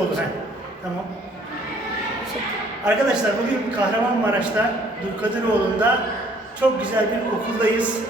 Olur. he. Tamam. Arkadaşlar bugün Kahramanmaraş'ta Dulkadiroğlu'nda çok güzel bir okuldayız.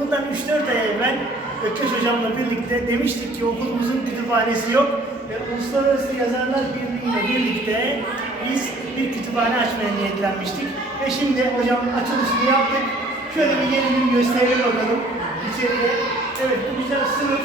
Bundan 3-4 ay evvel Ökkeş hocamla birlikte demiştik ki okulumuzun kütüphanesi yok ve Uluslararası Yazarlar Birliği ile birlikte biz bir kütüphane açmaya niyetlenmiştik. Ve şimdi hocam açılışını yaptık. Şöyle bir gelelim gösterelim bakalım içeriye. Evet bu güzel sınıf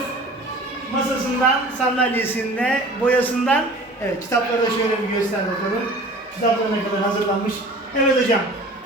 masasından, sandalyesinde, boyasından evet kitapları da şöyle bir göster bakalım. Kitaplar ne kadar hazırlanmış. Evet hocam,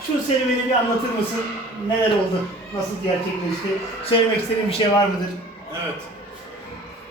şu serüveni bir anlatır mısın? Neler oldu? Nasıl gerçekleşti? Söylemek istediğin bir şey var mıdır? Evet.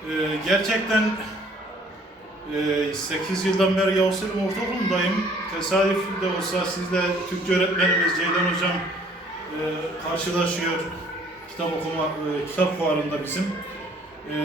Ee, gerçekten e, 8 yıldan beri Yavuz Selim Ortaokulu'ndayım. Tesadüf de olsa sizle Türkçe öğretmenimiz Ceylan Hocam e, karşılaşıyor kitap okuma, e, kitap fuarında bizim. E,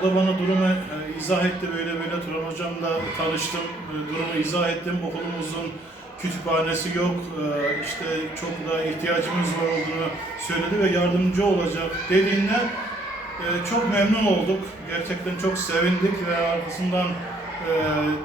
o da bana durumu e, izah etti böyle böyle Turan Hocam'la tanıştım. E, durumu izah ettim. Okulumuzun kütüphanesi yok. E, işte çok da ihtiyacımız var olduğunu söyledi ve yardımcı olacak dediğinde e, çok memnun olduk. Gerçekten çok sevindik ve arkasından e,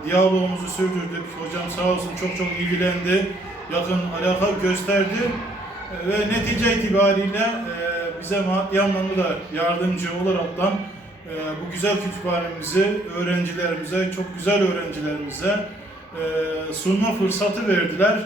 diyalogumuzu sürdürdük. Hocam sağ olsun çok çok ilgilendi. Yakın alaka gösterdi. E, ve netice itibariyle e, bize maddi anlamda da yardımcı olaraktan e, bu güzel kütüphanemizi öğrencilerimize, çok güzel öğrencilerimize e, sunma fırsatı verdiler.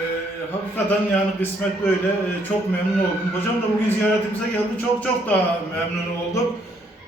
E, hakikaten yani kısmet böyle. E, çok memnun oldum. Hocam da bugün ziyaretimize geldi. Çok çok daha memnun olduk.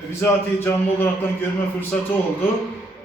E, bizatihi canlı olaraktan görme fırsatı oldu.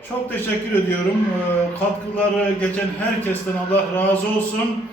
Çok teşekkür ediyorum. E, katkıları geçen herkesten Allah razı olsun.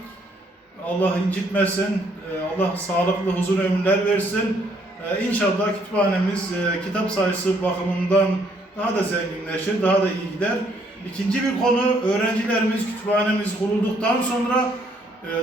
Allah incitmesin. E, Allah sağlıklı huzur ömürler versin. E, İnşallah kütüphanemiz e, kitap sayısı bakımından daha da zenginleşir, daha da iyi gider. İkinci bir konu öğrencilerimiz kütüphanemiz kurulduktan sonra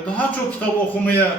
daha çok kitap okumaya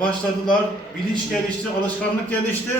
başladılar. Bilinç gelişti, alışkanlık gelişti.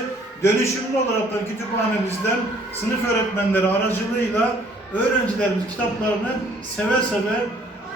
Dönüşümlü olarak da kütüphanemizden sınıf öğretmenleri aracılığıyla öğrencilerimiz kitaplarını seve seve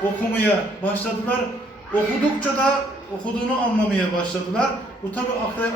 okumaya başladılar. Okudukça da okuduğunu anlamaya başladılar. Bu tabi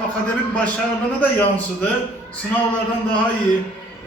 akademik başarılarına da yansıdı. Sınavlardan daha iyi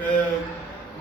e,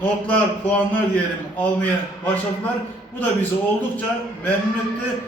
notlar, puanlar diyelim almaya başladılar. Bu da bizi oldukça memnun etti.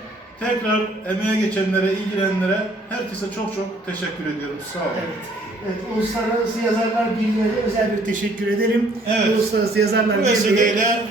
Tekrar emeğe geçenlere, ilgilenenlere herkese çok çok teşekkür ediyorum. Sağ olun. Evet. Evet, Uluslararası Yazarlar Birliği'ne de özel bir teşekkür ederim. Evet. Uluslararası Yazarlar Bu Birliği. vesileyle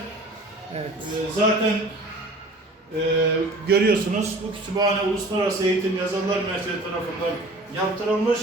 Evet. e, zaten e, görüyorsunuz bu kütüphane Uluslararası Eğitim Yazarlar Merkezi tarafından yaptırılmış.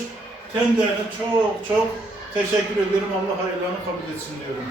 Kendilerine çok çok teşekkür ediyorum. Allah hayırlarını kabul etsin diyorum.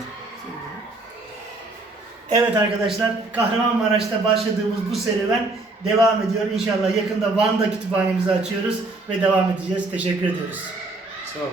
Evet arkadaşlar, Kahramanmaraş'ta başladığımız bu serüven devam ediyor. İnşallah yakında Van'da kütüphanemizi açıyoruz ve devam edeceğiz. Teşekkür ediyoruz. Sağ olun.